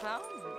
found me.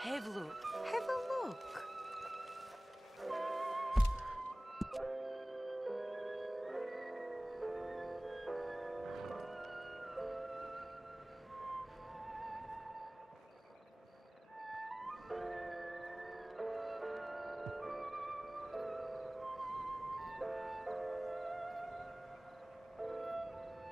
Have a look. Have a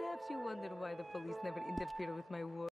Perhaps you wonder why the police never interfere with my work.